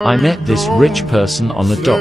I met this rich person on a dock.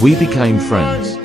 We became friends.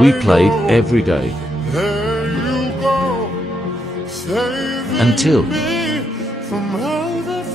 We played every day. Until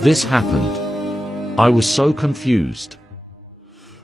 this happened. I was so confused.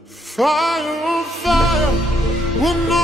Fire, fire,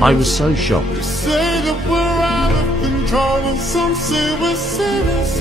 I was so shocked. Say that we're out of control, and some say we're sinners,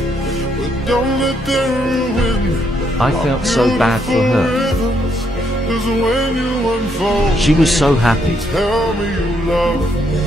but don't let them ruin. I felt so bad for her. Rhythms, 'cause when you unfold, She was so happy. tell me you love me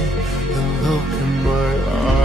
and look in my eyes.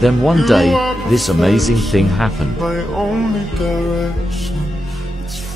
Then one day, this amazing thing happened.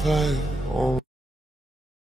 My